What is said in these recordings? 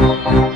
Audio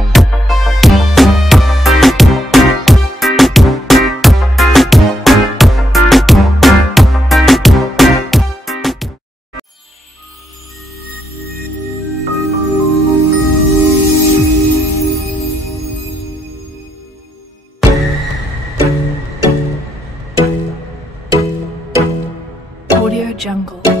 Jungle.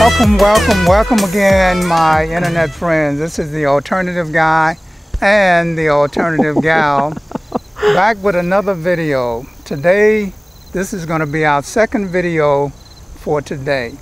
Welcome, welcome, welcome again, my internet friends. This is the alternative guy and the alternative gal back with another video. Today, this is going to be our second video for today.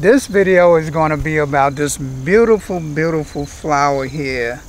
This video is going to be about this beautiful, beautiful flower here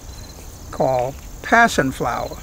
called passion flower.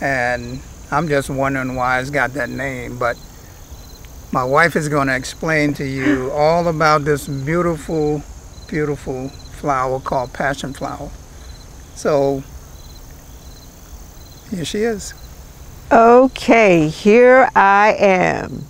And I'm just wondering why it's got that name, but my wife is going to explain to you all about this beautiful, beautiful flower called passion flower. So, here she is. Okay, here I am.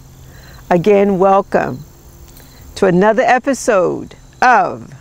Again, welcome to another episode of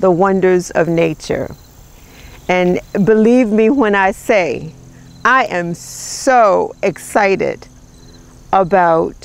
The Wonders of Nature. And believe me when I say, I am so excited about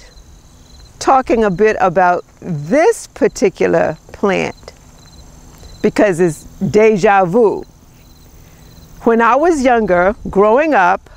talking a bit about this particular plant because it's deja vu. When I was younger, growing up,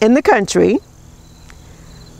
in the country,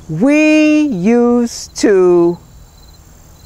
we used to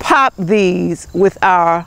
pop these with our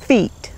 feet.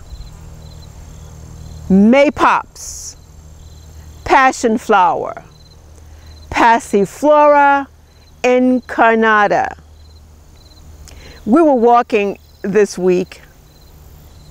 Maypops, passion flower, passiflora incarnata. We were walking this week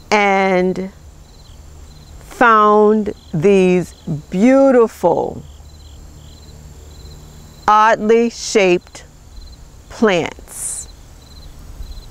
and found these beautiful oddly shaped plants.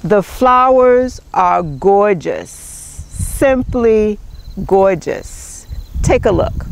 The flowers are gorgeous, simply gorgeous. Take a look.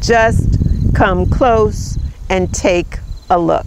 Just come close and take a look.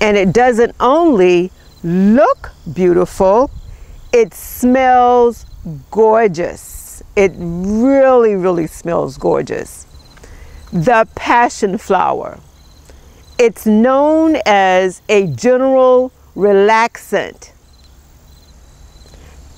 And it doesn't only look beautiful, it smells gorgeous. It really, really smells gorgeous the passion flower. It's known as a general relaxant.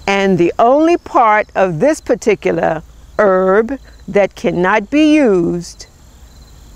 And the only part of this particular herb that cannot be used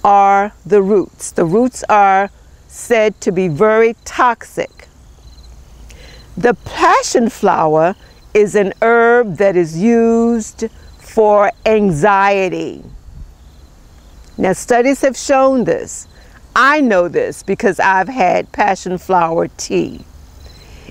are the roots. The roots are said to be very toxic. The passion flower is an herb that is used for anxiety. Now, studies have shown this. I know this because I've had passion flower tea.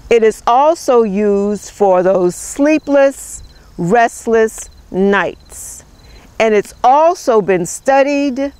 It is also used for those sleepless, restless nights. And it's also been studied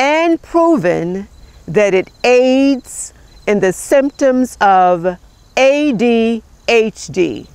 and proven that it aids in the symptoms of ADHD.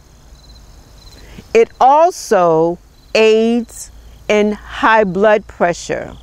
It also aids in high blood pressure.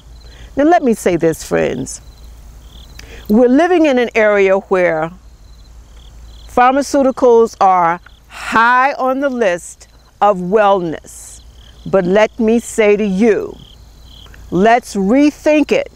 Now, let me say this, friends. We're living in an area where pharmaceuticals are high on the list of wellness. But let me say to you, let's rethink it.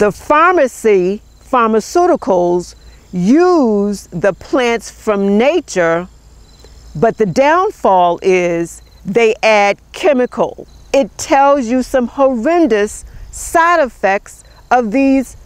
The pharmacy, pharmaceuticals, use the plants from nature, but the downfall is they add chemical. It tells you some horrendous side effects of these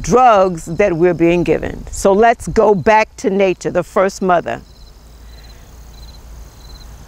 drugs that we're being given. So let's go back to nature, the first mother.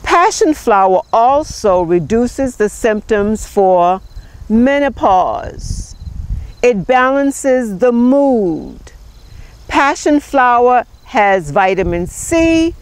Passion flower also reduces the symptoms for menopause. It balances the mood. Passion flower has vitamin C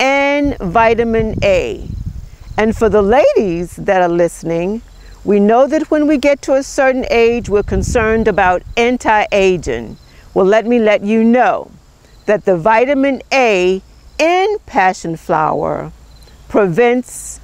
and vitamin A. And for the ladies that are listening, we know that when we get to a certain age, we're concerned about anti aging. Well, let me let you know that the vitamin A in passion flower prevents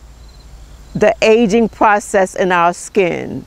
the aging process in our skin.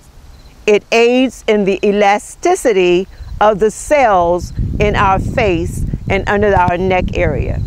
It aids in the elasticity of the cells in our face and under our neck area.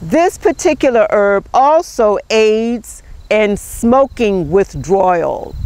This particular herb also aids in smoking withdrawal.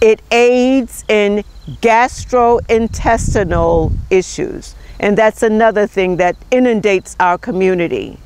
It aids in gastrointestinal issues, and that's another thing that inundates our community.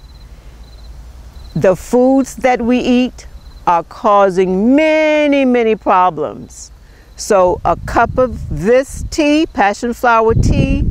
The foods that we eat are causing many, many problems. So, a cup of this tea, passion flower tea,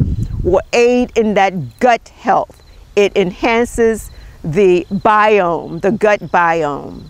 will aid in that gut health. It enhances the biome, the gut biome.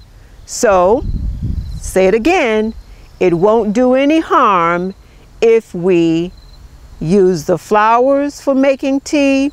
So, say it again, it won't do any harm if we use the flowers for making tea,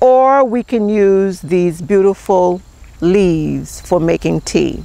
or we can use these beautiful leaves for making tea.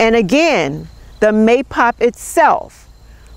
And again, the maypop itself,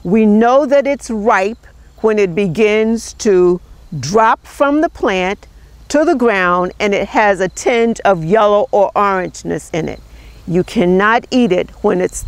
we know that it's ripe when it begins to drop from the plant to the ground and it has a tinge of yellow or orangeness in it. You cannot eat it when it's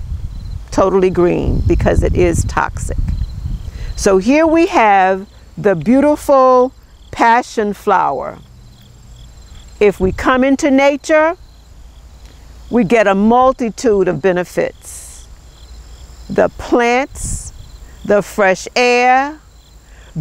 totally green because it is toxic. So here we have the beautiful passion flower. If we come into nature, we get a multitude of benefits. The plants, the fresh air,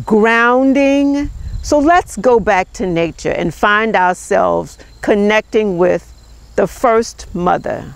grounding. So let's go back to nature and find ourselves connecting with the first mother.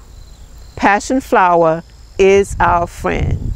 Passion flower is our friend.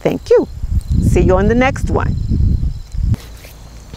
Thank you. See you on the next one.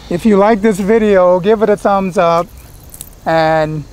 If you like this video, give it a thumbs up and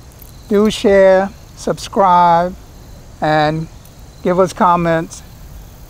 do share, subscribe, and give us comments.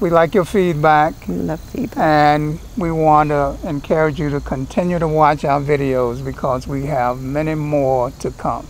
We like your feedback Love feedback. and we want to encourage you to continue to watch our videos because we have many more to come.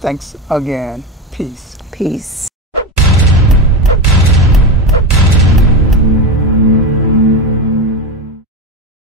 Thanks again. Peace. Peace.